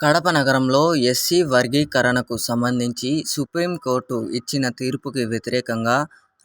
కడప నగరంలో ఎస్సీ వర్గీకరణకు సంబంధించి సుప్రీంకోర్టు ఇచ్చిన తీర్పుకి వ్యతిరేకంగా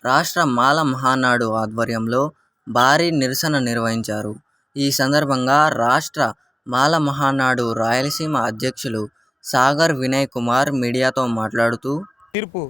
రాష్ట్ర మాల మహానాడు ఆధ్వర్యంలో భారీ నిరసన నిర్వహించారు. ఈ సందర్భంగా రాష్ట్ర మాల మహానాడు రాయలసీమ అధ్యక్షులు సాగర్ వినయ్ కుమార్ మీడియాతో మాట్లాడుతూ తీర్పు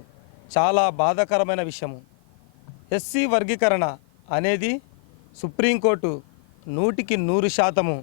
చాలా బాధాకరమైన విషయము ఎస్సీ వర్గీకరణ అనేది సుప్రీంకోర్టు నూటికి నూరు శాతము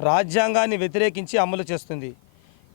రాజ్యాంగాన్ని వ్యతిరేకించి అమలు చేస్తుంది.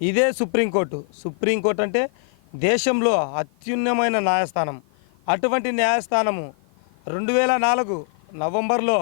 ఇదే సుప్రీంకోర్టు. సుప్రీంకోర్టు అంటే దేశంలో అత్యున్నమైన న్యాయస్థానం. అటువంటి న్యాయస్థానము రెండు వేల నాలుగు నవంబర్లో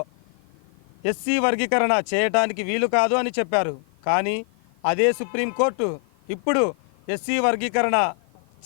ఎస్సీ వర్గీకరణ చేయటానికి వీలు కాదు అని చెప్పారు. కానీ అదే సుప్రీంకోర్టు ఇప్పుడు ఎస్సీ వర్గీకరణ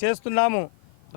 చేస్తున్నాము.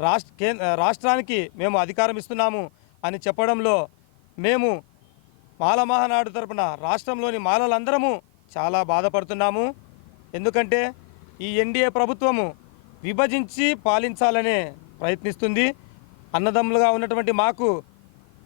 రాష్ట్ర రాష్ట్రానికి మేము అధికారం ఇస్తున్నాము అని చెప్పడంలో మేము మాల మహానాడు తరపున రాష్ట్రంలోని మాలలందరము చాలా బాధపడుతున్నాము. ఎందుకంటే ఈ ఎన్డీఏ ప్రభుత్వము విభజించి పాలించాలనే ప్రయత్నిస్తుంది. అన్నదమ్ములుగా ఉన్నటువంటి మాకు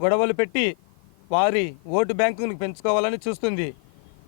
గొడవలు పెట్టి వారి ఓటు బ్యాంకును పెంచుకోవాలని చూస్తుంది.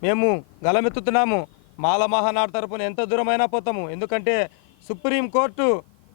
మేము గలమెత్తుతున్నాము. మాల మహానాడు తరపున ఎంత దూరమైనా పోతాము. ఎందుకంటే సుప్రీంకోర్టు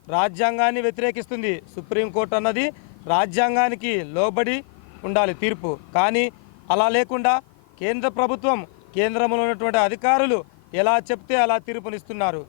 రాజ్యాంగాన్ని వ్యతిరేకిస్తుంది. సుప్రీంకోర్టు అన్నది రాజ్యాంగానికి లోబడి ఉండాలి తీర్పు. కానీ అలా లేకుండా కేంద్ర ప్రభుత్వం కేంద్రంలో ఉన్నటువంటి అధికారులు ఎలా చెప్తే అలా తీర్పునిస్తున్నారు.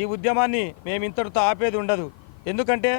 ఈ ఉద్యమాన్ని మేము ఇంతటితో ఆపేది ఉండదు. ఎందుకంటే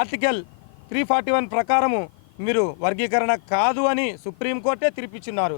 ఆర్టికల్ త్రీ ఫార్టీ వన్ ప్రకారము మీరు వర్గీకరణ కాదు అని సుప్రీంకోర్టే తీర్పిచ్చున్నారు.